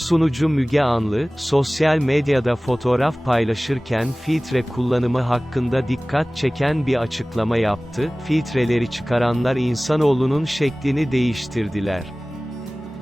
Sunucu Müge Anlı, sosyal medyada fotoğraf paylaşırken filtre kullanımı hakkında dikkat çeken bir açıklama yaptı, filtreleri çıkaranlar insanoğlunun şeklini değiştirdiler.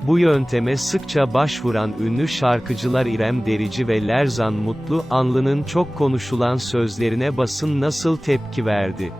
Bu yönteme sıkça başvuran ünlü şarkıcılar İrem Derici ve Lerzan Mutlu, Anlı'nın çok konuşulan sözlerine basın nasıl tepki verdi?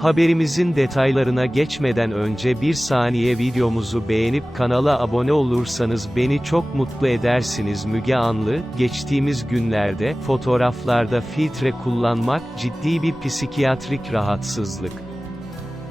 Haberimizin detaylarına geçmeden önce bir saniye videomuzu beğenip kanala abone olursanız beni çok mutlu edersiniz Müge Anlı, geçtiğimiz günlerde, fotoğraflarda filtre kullanmak, ciddi bir psikiyatrik rahatsızlık.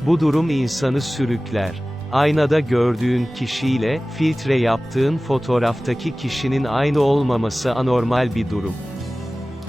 Bu durum insanı sürükler. Aynada gördüğün kişiyle, filtre yaptığın fotoğraftaki kişinin aynı olmaması anormal bir durum.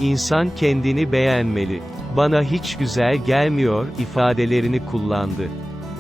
İnsan kendini beğenmeli. Bana hiç güzel gelmiyor ifadelerini kullandı.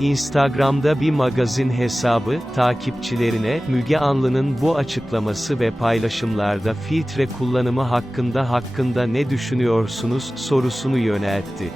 Instagram'da bir magazin hesabı, takipçilerine, Müge Anlı'nın bu açıklaması ve paylaşımlarda filtre kullanımı hakkında hakkında ne düşünüyorsunuz, sorusunu yöneltti.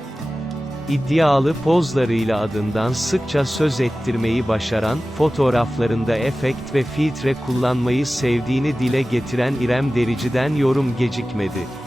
İddialı pozlarıyla adından sıkça söz ettirmeyi başaran, fotoğraflarında efekt ve filtre kullanmayı sevdiğini dile getiren İrem Derici'den yorum gecikmedi.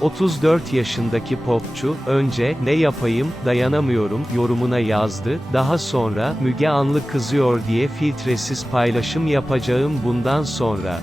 34 yaşındaki popçu, önce, ne yapayım, dayanamıyorum, yorumuna yazdı, daha sonra, Müge Anlı kızıyor diye filtresiz paylaşım yapacağım bundan sonra.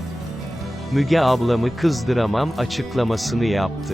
Müge ablamı kızdıramam açıklamasını yaptı.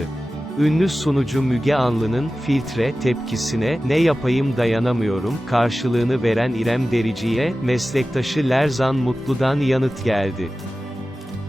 Ünlü sunucu Müge Anlı'nın, filtre, tepkisine, ne yapayım dayanamıyorum, karşılığını veren İrem Derici'ye, meslektaşı Lerzan Mutlu'dan yanıt geldi.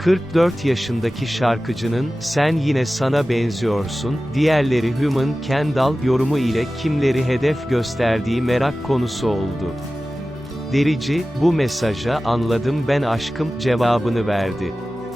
44 yaşındaki şarkıcının, sen yine sana benziyorsun, diğerleri Human Kendall yorumu ile kimleri hedef gösterdiği merak konusu oldu. Derici, bu mesaja, anladım ben aşkım, cevabını verdi.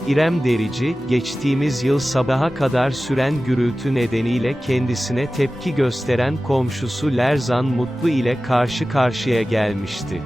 İrem Derici, geçtiğimiz yıl sabaha kadar süren gürültü nedeniyle kendisine tepki gösteren komşusu Lerzan Mutlu ile karşı karşıya gelmişti.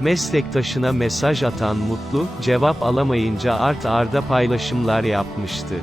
Meslektaşına mesaj atan Mutlu, cevap alamayınca art arda paylaşımlar yapmıştı.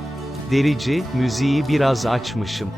Derici, müziği biraz açmışım.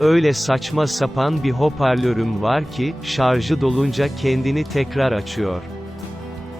Öyle saçma sapan bir hoparlörüm var ki, şarjı dolunca kendini tekrar açıyor.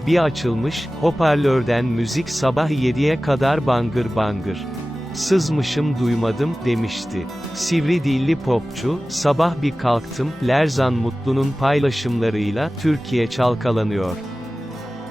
Bir açılmış, hoparlörden müzik sabah 7'ye kadar bangır bangır. Sızmışım duymadım, demişti. Sivri dilli popçu, sabah bir kalktım, Lerzan Mutlu'nun paylaşımlarıyla, Türkiye çalkalanıyor.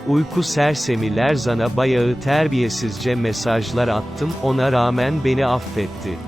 Uyku sersemi Lerzan'a bayağı terbiyesizce mesajlar attım, ona rağmen beni affetti.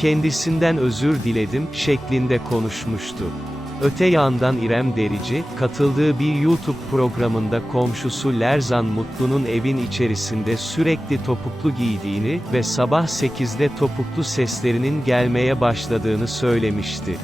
Kendisinden özür diledim, şeklinde konuşmuştu. Öte yandan İrem Derici, katıldığı bir YouTube programında komşusu Lerzan Mutlu'nun evin içerisinde sürekli topuklu giydiğini ve sabah 8'de topuklu seslerinin gelmeye başladığını söylemişti.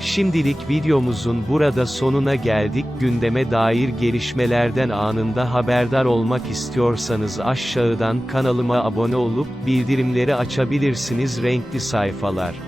Şimdilik videomuzun burada sonuna geldik. Gündeme dair gelişmelerden anında haberdar olmak istiyorsanız aşağıdan kanalıma abone olup bildirimleri açabilirsiniz renkli sayfalar.